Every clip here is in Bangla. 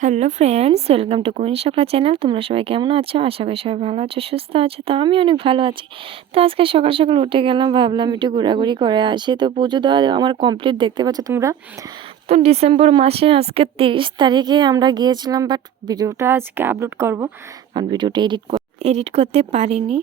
Hello friends welcome to queen সকাল চ্যানেল তোমরা সবাই কেমন আছো? আশা করি সবাই ভালো আছো, সুস্থ আছো। তো আমি অনেক ভালো আছি। তো আজকে সকাল সকাল উঠে গেলাম, ভাবলাম একটু ঘোরাঘুরি করে আসি। তো পুজো দেওয়া আমার কমপ্লিট দেখতে পাচ্ছ তোমরা। তো ডিসেম্বর মাসে আজকে তিরিশ তারিখে আমরা গিয়েছিলাম বাট ভিডিওটা আজকে আপলোড করব। কারণ ভিডিওটা এডিট এডিট করতে পারিনি।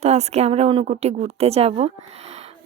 তো আজকে আমরা অনুকুটি ঘুরতে যাব।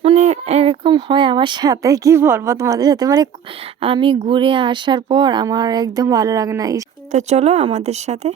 মানে এরকম হয় আমার সাথে, কি বলব তোমাদের সাথে? মানে আমি ঘুরে আসার পর আমার একদম ভালো লাগে না। তো চলো আমাদের সাথে।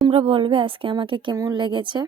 তোমরা বলবে আজকে আমাকে কেমন লেগেছে?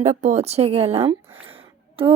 আমরা পৌঁছে গেলাম। তো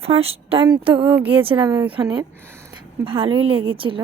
ফার্স্ট টাইম তো গিয়েছিলাম ওইখানে। ভালোই লেগেছিল।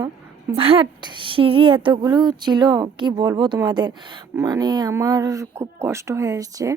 বাট সিঁড়ি এতগুলো ছিল, কি বলব তোমাদের? মানে আমার খুব কষ্ট হয়েছে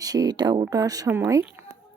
সিঁড়িটা ওঠার সময়।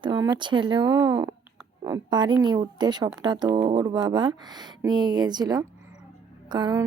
তো আমার ছেলেও পারিনি উঠতে, সবটা তো ওর বাবা নিয়ে গিয়েছিল। কারণ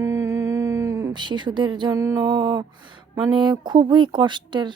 শিশুদের জন্য মানে খুবই কষ্টের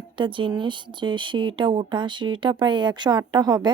একটা জিনিস যে সিঁড়িটা ওঠা সিঁড়িটা প্রায় একশো আটটা হবে।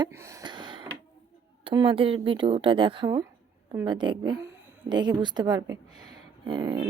তোমাদের ভিডিওটা দেখাবো, তোমরা দেখবে, দেখে বুঝতে পারবে।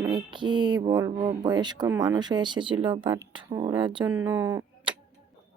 মানে কি বলব, বয়স্ক মানুষ এসেছিল বাট ওরার জন্য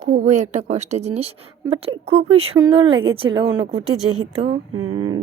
খুবই একটা কষ্টের জিনিস। বাট খুবই সুন্দর লেগেছিল অনুকুটি যেহেতু।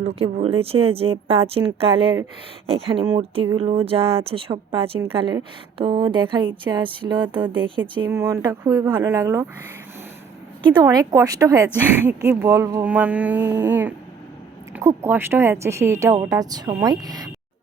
লোকে বলেছে যে প্রাচীনকালের এখানে মূর্তিগুলো যা আছে সব প্রাচীনকালের তো দেখার ইচ্ছা আসছিল, তো দেখেছি, মনটা খুবই ভালো লাগল। কিন্তু অনেক কষ্ট হয়েছে, কি বলব মানে খুব কষ্ট হয়েছে সেইটা ওঠার সময়।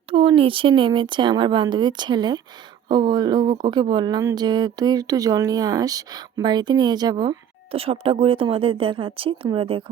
তো নিচে নেমেছে আমার বান্ধবীর ছেলে। ও বলল ওকে বললাম যে তুই একটু জল নিয়ে আস, বাড়িতে নিয়ে যাব। তো সবটা ঘুরে তোমাদের দেখাচ্ছি, তোমরা দেখো।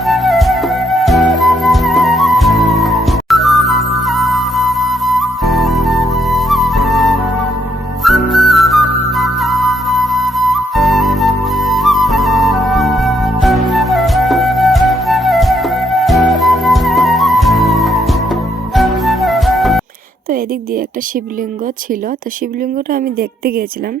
তো এদিক দিয়ে একটা শিবলিঙ্গ ছিল। তো শিবলিঙ্গটা আমি দেখতে গিয়েছিলাম।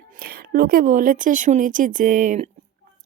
লোকে বলেছে, শুনেছি যে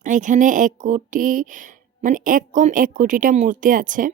এখানে এক কোটি মানে এক কম এক কোটিটা মূর্তি আছে।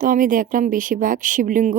তো আমি দেখলাম বেশিরভাগ শিবলিঙ্গ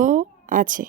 আছে।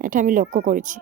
এটা আমি লক্ষ্য করেছি।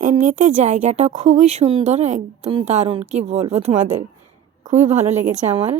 এমনিতে জায়গাটা খুবই সুন্দর, একদম দারুণ, কি বলব তোমাদের? খুবই ভালো লেগেছে আমার।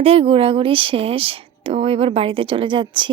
আমাদের ঘোরাঘুরি শেষ, তো এবার বাড়িতে চলে যাচ্ছি।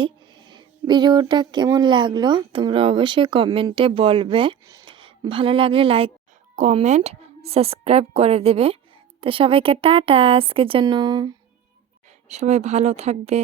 ভিডিওটা কেমন লাগল তোমরা অবশ্যই কমেন্টে বলবে। ভালো লাগলে লাইক, কমেন্ট, সাবস্ক্রাইব করে দেবে। তো সবাইকে টাটা আজকের জন্য। সবাই ভালো থাকবে।